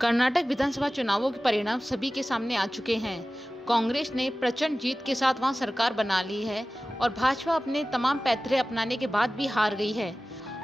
कर्नाटक विधानसभा चुनावों के परिणाम सभी के सामने आ चुके हैं। कांग्रेस ने प्रचंड जीत के साथ वहाँ सरकार बना ली है और भाजपा अपने तमाम पैतरे अपनाने के बाद भी हार गई है।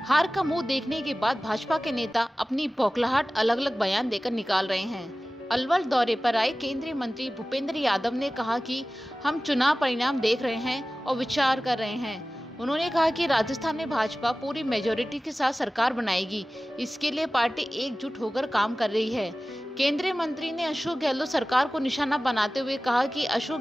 हार का मुँह देखने के बाद भाजपा के नेता अपनी बौखलाहट अलग अलग बयान देकर निकाल रहे हैं। अलवर दौरे पर आए केंद्रीय मंत्री भूपेंद्र यादव ने कहा कि हम चुनाव परिणाम देख रहे हैं और विचार कर रहे हैं। उन्होंने कहा कि राजस्थान में भाजपा पूरी मेजोरिटी के साथ सरकार बनाएगी। इसके लिए पार्टी एकजुट होकर काम कर रही है। केंद्रीय मंत्री ने अशोक गहलोत सरकार को निशाना बनाते हुए कहा कि अशोक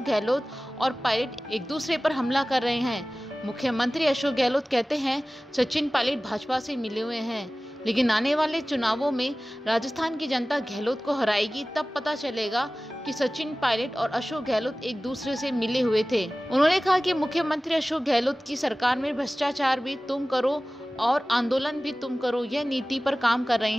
गहलोत और पायलट एक दूसरे पर हमला कर रहे हैं। मुख्यमंत्री अशोक गहलोत कहते हैं, सचिन पायलट भाजपा से मिले हुए हैं। लेकिन आने वाले चुनावों में राजस्थान की जनता गहलोत को हराएगी, तब पता चलेगा कि सचिन पायलट और अशोक गहलोत एक दूसरे से मिले हुए थे। उन्होंने कहा कि मुख्यमंत्री अशोक गहलोत की सरकार में भ्रष्टाचार भी तुम करो और आंदोलन भी तुम करो, यह नीति पर काम कर रहे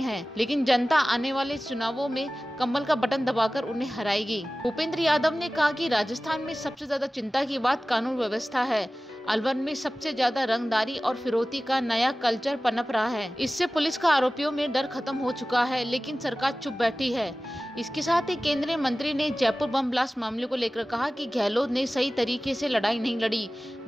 हैं। लेकिन जनता आने वाले चुनावों में कमल का बटन दबाकर उन्हें हराएगी। भूपेंद्र यादव ने कहा कि राजस्थान में सबसे ज़्यादा चिंता की बात कानून व्यवस्था है। अलवर में सबसे ज़्यादा रंगदारी और फिरौती का नया कल्चर पनप रहा है। इससे पुलिस का आरोपियों में डर खत्म हो चुका है, लेकिन सरकार चुप बैठी है। इसके साथ ही केंद्रीय मंत्री ने जयपुर बम ब्लास्ट मामले को लेकर कहा कि गहलोत ने सही तरीके से लड़ाई नहीं लड़ी,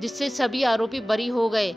जिससे सभी आरोपी बरी हो गए।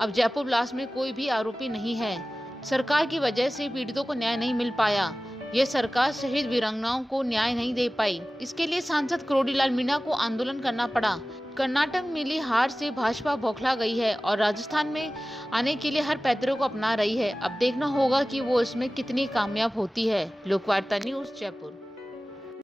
अब जयपुर ब्लास्ट में कोई भी आरोपी नहीं है। सरकार की वजह से पीड़ितों को न्याय नहीं मिल पाया। ये सरकार शहीद वीरांगनाओं को न्याय नहीं दे पाई। इसके लिए सांसद करोड़ीलाल मीणा को आंदोलन करना पड़ा। कर्नाटक मिली हार से भाजपा बौखला गई है और राजस्थान में आने के लिए हर पैतरों को अपना रही है। अब देखना होगा कि वो इसमें कितनी कामयाब होती है। लोकवार्ता न्यूज़ जयपुर।